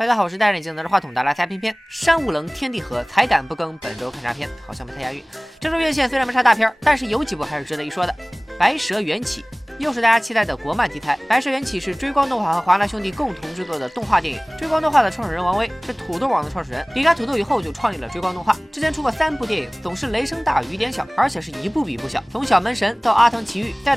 大家好，我是戴着眼镜拿着话筒的拉塞偏偏。山无棱，天地合，才敢不更。本周看啥片？好像不太押韵。这周院线虽然没啥大片，但是有几部还是值得一说的。《白蛇缘起》。又是大家期待的国漫题材，《白蛇缘起》是追光动画和华纳兄弟共同制作的动画电影。追光动画的创始人王威是土豆网的创始人，离开土豆以后就创立了追光动画。之前出过三部电影，总是雷声大雨点小，而且是一部比一部小。从小门神到阿腾奇遇，再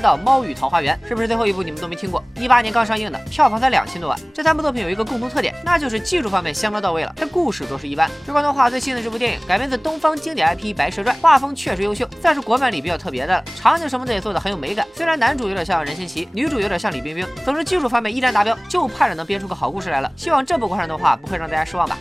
到猫与桃花源，是不是最后一部你们都没听过？一八年刚上映的，票房才两千多万。这三部作品有一个共同特点，那就是技术方面相当到位了，但故事都是一般。追光动画最新的这部电影改编自东方经典 IP《白蛇传》，画风确实优秀，算是国漫里比较特别的了。场景什么的也做的很有美感。虽然男主有点像任新奇，女主。有点像李冰冰，总之技术方面依然达标，就盼着能编出个好故事来了。希望这部国产动画不会让大家失望吧。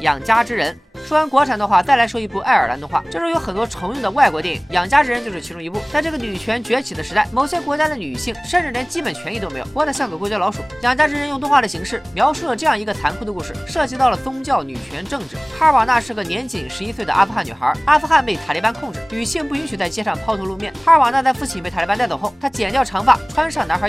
养家之人。说完国产动画，再来说一部爱尔兰动画。这中有很多重用的外国电影，《养家之人》就是其中一部。在这个女权崛起的时代，某些国家的女性甚至连基本权益都没有，活得像个过街老鼠。《养家之人》用动画的形式描述了这样一个残酷的故事，涉及到了宗教、女权、政治。哈尔瓦纳是个年仅十一岁的阿富汗女孩，阿富汗被塔利班控制，女性不允许在街上抛头露面。哈尔瓦纳在父亲被塔利班带走后，她剪掉长发，穿上男孩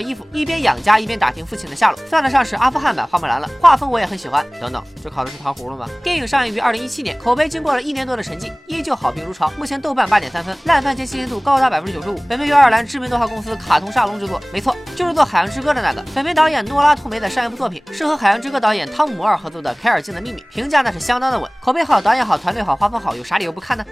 衣服，一边养家一边打听父亲的下落，算得上是阿富汗版花木兰了。画风我也很喜欢。等等，这考的是糖葫芦吗？电影上映于二零一七点，口碑经过了。一年多的沉寂，依旧好评如潮。目前豆瓣八点三分，烂番茄新鲜度高达百分之九十五。本片由爱尔兰知名动画公司卡通沙龙制作，没错，就是做《海洋之歌》的那个。本片导演诺拉·托梅的上一部作品是和《海洋之歌》导演汤姆·摩尔合作的《凯尔金的秘密》，评价那是相当的稳。口碑好，导演好，团队好，画风好，有啥理由不看呢？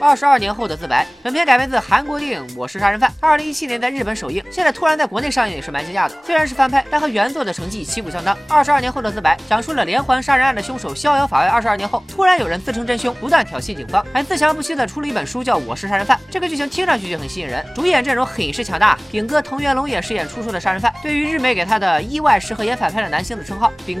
二十二年后的自白，本片改编自韩国电影《我是杀人犯》，二零一七年在日本首映，现在突然在国内上映也是蛮惊讶的。虽然是翻拍，但和原作的成绩旗鼓相当。二十二年后的自白讲述了连环杀人案的凶手逍遥法外二十二年后，突然有人自称真凶，不断挑衅警方，还自强不息的出了一本书叫《我是杀人犯》。这个剧情听上去就很吸引人，主演阵容很是强大，炳哥藤原龙也饰演出书的杀人犯。对于日媒给他的意外适合演反派的男星的称号，炳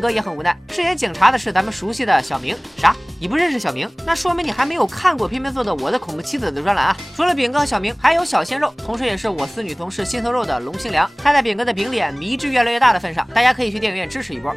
哥也很无奈。饰演警察的是咱们熟悉的小明，啥？你不认识小明？那说明你还没有看过偏偏做的《我的恐怖妻子》的专栏啊！除了饼哥和小明，还有小鲜肉，同时也是我司女同事心头肉的龙星良。看在饼哥的饼脸迷之越来越大的份上，大家可以去电影院支持一波。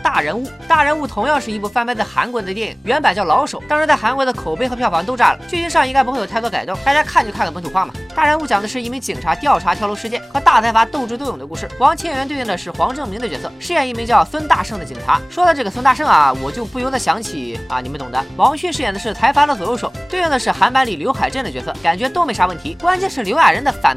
大人物，大人物同样是一部翻拍在韩国的电影，原版叫老手，当时在韩国的口碑和票房都炸了。剧情上应该不会有太多改动，大家看就看个本土化嘛。大人物讲的是一名警察调查跳楼事件和大财阀斗智斗勇的故事。王千源对应的是黄正明的角色，饰演一名叫孙大圣的警察。说到这个孙大圣啊，我就不由得想起啊，你们懂的。王迅饰演的是财阀的左右手，对应的是韩版里刘海镇的角色，感觉都没啥问题。关键是刘亚仁的反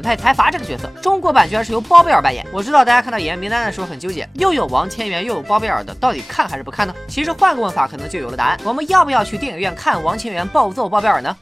派财阀这个角色，中国版居然是由包贝尔扮演。我知道大家看到演员名单的时候很纠结，又有王千源又有包贝尔的，到底看还是不？看呢？其实换个问法，可能就有了答案。我们要不要去电影院看王千源暴揍包贝尔呢？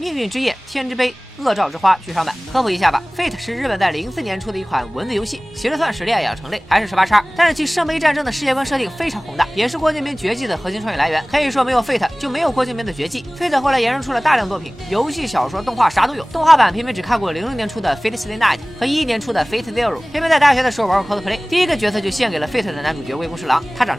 命运之夜，天之杯。恶兆之花剧场版，科普一下吧。Fate 是日本在零四年出的一款文字游戏，其实算是恋爱养成类，还是十八叉。但是其圣杯战争的世界观设定非常宏大，也是郭敬明绝技的核心创意来源。可以说没有 Fate 就没有郭敬明的绝技。Fate 后来衍生出了大量作品，游戏、小说、动画啥都有。动画版偏偏只看过零六年出的 Fate Stay Night 和一一年出的 Fate Zero。偏偏在大学的时候玩过 cosplay，第一个角色就献给了 Fate 的男主角魏公侍郎，他长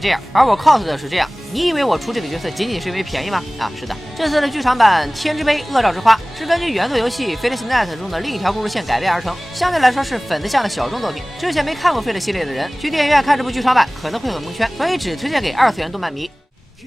这样，而我 cos 的是这样。你以为我出这个角色仅仅是因为便宜吗？啊，是的，这次的剧场版《天之杯：恶兆之花》是根据原作游戏 Fate Stay Night 中。的另一条故事线改编而成，相对来说是粉丝向的小众作品。之前没看过《fit 系列的人，去电影院看这部剧场版可能会很蒙圈，所以只推荐给二次元动漫迷。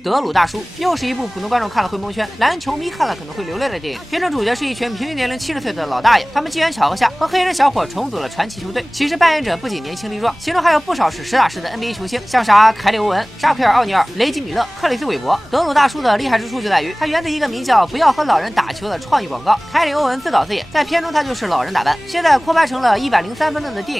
德鲁大叔又是一部普通观众看了会蒙圈，篮球迷看了可能会流泪的电影。片中主角是一群平均年龄七十岁的老大爷，他们机缘巧合下和黑人小伙重组了传奇球队。其实扮演者不仅年轻力壮，其中还有不少是实打实的 NBA 球星，像啥凯里欧文、沙奎尔奥尼尔、雷吉米勒、克里斯韦伯。德鲁大叔的厉害之处就在于，他源自一个名叫“不要和老人打球”的创意广告。凯里欧文自导自演，在片中他就是老人打扮。现在扩拍成了一百零三分钟的电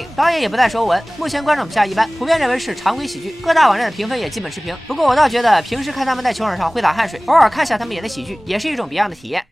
影，导演也不再是欧文。目前观众评价一般，普遍认为是常规喜剧，各大网站的评分也基本持平。不过我倒觉得，平时看他们在球场上。挥洒汗水，偶尔看下他们演的喜剧，也是一种别样的体验。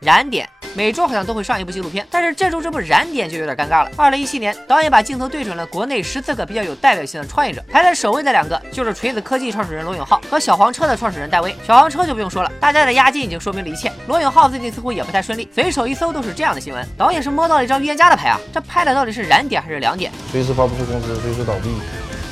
燃点每周好像都会上一部纪录片，但是这周这部燃点就有点尴尬了。二零一七年，导演把镜头对准了国内十四个比较有代表性的创业者，排在首位的两个就是锤子科技创始人罗永浩和小黄车的创始人戴威。小黄车就不用说了，大家的押金已经说明了一切。罗永浩最近似乎也不太顺利，随手一搜都是这样的新闻。导演是摸到了一张预言家的牌啊，这拍的到底是燃点还是两点？随时发不出工资，随时倒闭，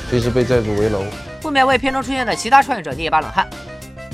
随时被债主围楼，不免为片中出现的其他创业者捏一把冷汗。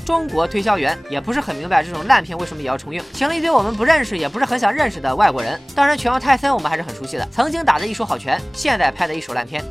中国推销员也不是很明白这种烂片为什么也要重映，请了一堆我们不认识也不是很想认识的外国人。当然，拳王泰森我们还是很熟悉的，曾经打的一手好拳，现在拍的一手烂片。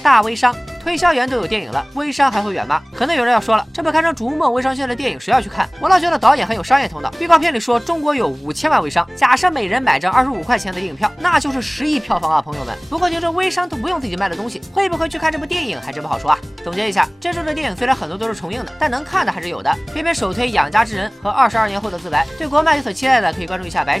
大微商。推销员都有电影了，微商还会远吗？可能有人要说了，这不堪称逐梦微商圈的电影谁要去看？我倒觉得导演很有商业头脑。预告片里说中国有五千万微商，假设每人买张二十五块钱的电影票，那就是十亿票房啊，朋友们。不过听说微商都不用自己卖的东西，会不会去看这部电影还真不好说啊。总结一下，这周的电影虽然很多都是重映的，但能看的还是有的。偏偏首推《养家之人》和《二十二年后的自白》，对国漫有所期待的可以关注一下《白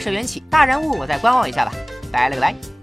蛇缘起》。大人物我再观望一下吧。拜了个拜。